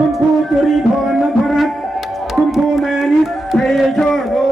คุณครูจุริพรนพรัตน์คุณครูมนิสเทยยอดโอ้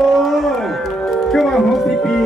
ก็ว่าหกสิบปี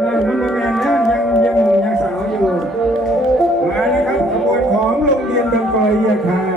แล้วมันงานแล้วยังยังยังสาวอยู่มาแล้วครับขบวนของโรงเรียนดงกอยเยาคา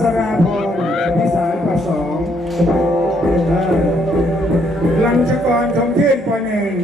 สราพรพิสารปสองเออลัญชกรชมชื่นปหนึ่ง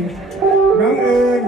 น้องเอิญ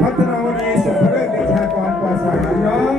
พัฒนาวดีสุภเลิศเดชากรปสามน้อง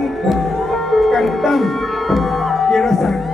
กันตั้มจิรศักดิ์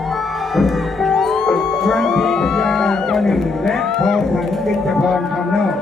วันพีพยาปหนึ่งและพอผันบินจพรคำนอก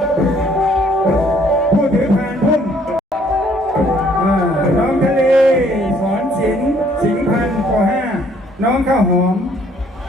น้องข้าวหอม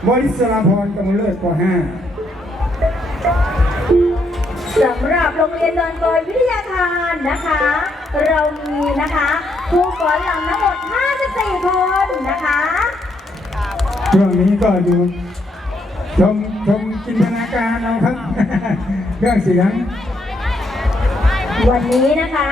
บริสราพรกำมลเลิศป .5 สำหรับโรงเรียนดอนกอยวิทยาคารนะคะ เรามีนะคะครูสอนหลังทั้งหมด 54 คนนะคะช่วงนี้ก็ดูชมชมจินตนาการเอาครับเครื่องเสียง วันนี้นะคะ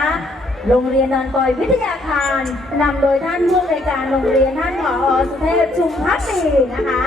โรงเรียนดอนกอยวิทยาคารนำโดยท่านผู้อำนวยการโรงเรียนท่านผอสุเทพชุมพักดีนะคะ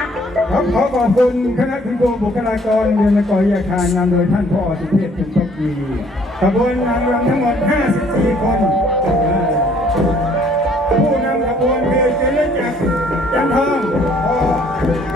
ขอขอขอบคุณคณะคุณครูบุคลากรเรียนในกอยอาคารนำโดยท่านพ่อสุเทพเป็นพักดีขบวนนางรำทั้งหมด 54 คน ผู้นำขบวนคือเจริญจักรจันทอง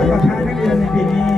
ประธานนักเรียนในปีนี้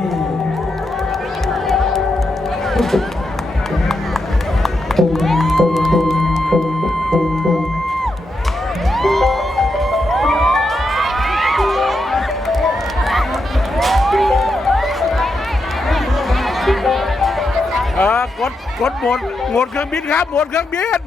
เออกดกดโหมดโหมดเครื่องบินครับโหมดเครื่องบิน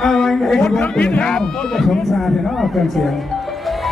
เอาไว้ให้หมดเครื่องบินครับก็จะสมซาเนาะเครื่องเสียงค